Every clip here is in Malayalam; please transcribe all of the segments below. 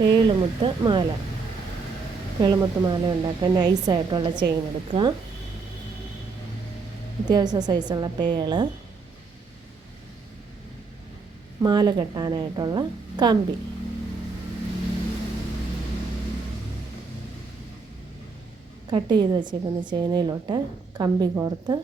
പേളുമുത്ത് മാല. കേളുമുത്ത് മാല ഉണ്ടാക്കാൻ നൈസായിട്ടുള്ള ചെയിൻ എടുക്കുക. അത്യാവശ്യ സൈസുള്ള പേൾ. മാല കെട്ടാനായിട്ടുള്ള കമ്പി. കട്ട് ചെയ്ത് വെച്ചേക്കുന്ന ചെയിനയിലോട്ട് കമ്പി കോർത്ത്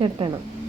കെട്ടണം.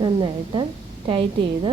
നന്നായിട്ട് ടൈറ്റ് ചെയ്ത്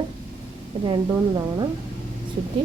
രണ്ട് മൂന്ന് തവണ ചുറ്റി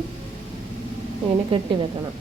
ഇങ്ങനെ കെട്ടി വെക്കണം.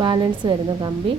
ബാലൻസ് വരുന്ന കമ്പി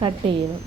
കട്ട് ചെയ്യണം.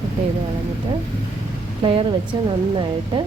കട്ട് ചെയ്ത് കളഞ്ഞിട്ട് ക്ലെയർ വെച്ച് നന്നായിട്ട്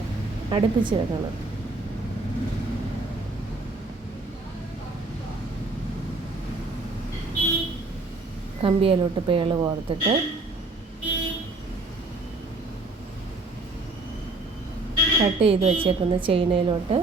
അടുപ്പിച്ച് വെക്കണം. കമ്പിയിലോട്ട് പേൾ കോർത്തിട്ട് കട്ട് ചെയ്ത് വെച്ചേക്കുന്ന ചെയിനയിലോട്ട്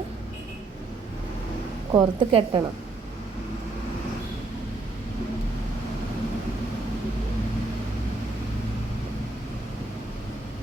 കോർത്ത് കെട്ടണം.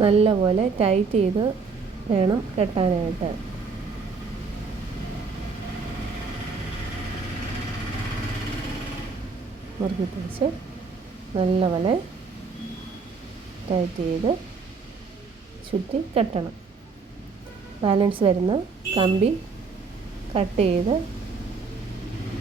നല്ലപോലെ ടൈറ്റ് ചെയ്ത് വേണം കെട്ടാനായിട്ട്. മുറുകി പിടിച്ച് നല്ലപോലെ ടൈറ്റ് ചെയ്ത് ചുറ്റി കെട്ടണം. ബാലൻസ് വരുന്ന കമ്പി കട്ട് ചെയ്ത്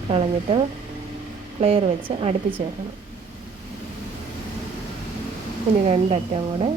കളഞ്ഞിട്ട് പ്ലെയർ വെച്ച് അടുപ്പിച്ച് വെക്കണം. ഇനി രണ്ടറ്റം കൂടെ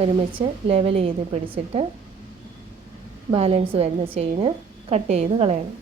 ഒരുമിച്ച് ലെവൽ ചെയ്ത് പിടിച്ചിട്ട് ബാലൻസ് വരുന്ന ചെയിന് കട്ട് ചെയ്ത് കളയണം.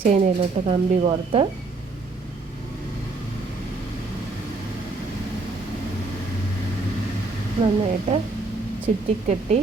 ചെയിനിലോട്ട് കമ്പി കോർത്ത് നന്നായിട്ട് ചുറ്റിക്കെട്ടി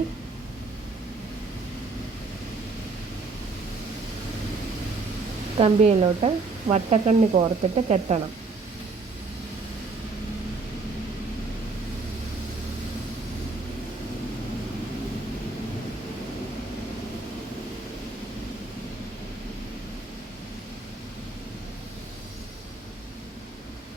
കമ്പിയിലോട്ട് വട്ടക്കണ്ണി കോർത്തിട്ട് കെട്ടണം.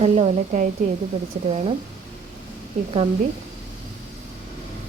നല്ലപോലെ ടൈറ്റ് ചെയ്ത് പിടിച്ചിട്ട് വേണം ഈ കമ്പി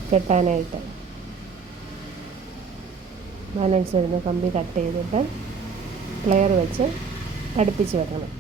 കെട്ടാനായിട്ട്. ബാലൻസ് വരുന്ന കമ്പി കട്ട് ചെയ്തിട്ട് പ്ലെയർ വെച്ച് അടുപ്പിച്ച് വെക്കണം.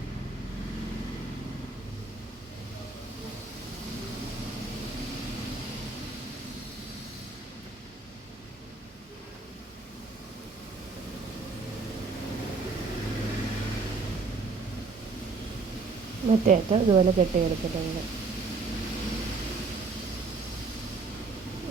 മറ്റേ അറ്റം ഇതുപോലെ കെട്ടിയെടുത്തിട്ടുണ്ട്.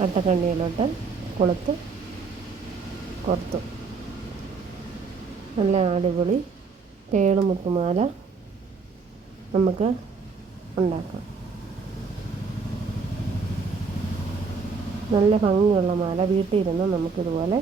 അട്ടക്കണ്ണിയിലോട്ട് കൊളുത്ത് കൊടുത്തു നല്ല അടിപൊളി തേളുമുത്തുമാല നമുക്ക് ഉണ്ടാക്കാം. നല്ല ഭംഗിയുള്ള മാല വീട്ടിലിരുന്ന് നമുക്കിതുപോലെ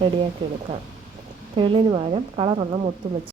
റെഡിയാക്കി എടുക്കാം തേളിന് പകരം കളറുള്ള മുത്ത് വെച്ച്